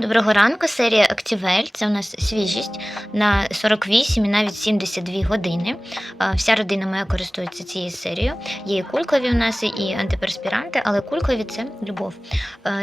Доброго ранку, серія Актівель. Це у нас свіжість на 48 і навіть 72 години. Вся родина моя користується цією серією. Є і кулькові у нас, і антиперспіранти, але кулькові це любов.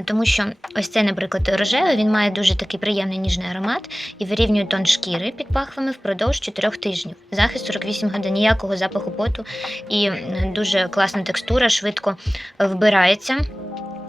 Тому що ось цей, наприклад, рожевий, він має дуже такий приємний ніжний аромат і вирівнює тон шкіри під пахвами впродовж 4 тижнів. Захист 48 годин, ніякого запаху поту і дуже класна текстура, швидко вбирається.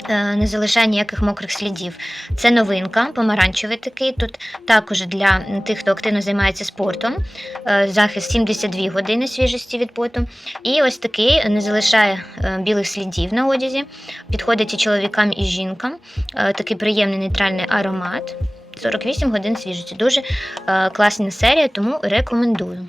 Е, Не залишає ніяких мокрих слідів. Це новинка, помаранчевий такий. Тут також для тих, хто активно займається спортом. Е, Захист 72 години свіжості від поту. І ось такий не залишає е, білих слідів на одязі. Підходить і чоловікам, і жінкам. Е, Такий приємний нейтральний аромат. 48 годин свіжості. Дуже е, класна серія, тому рекомендую.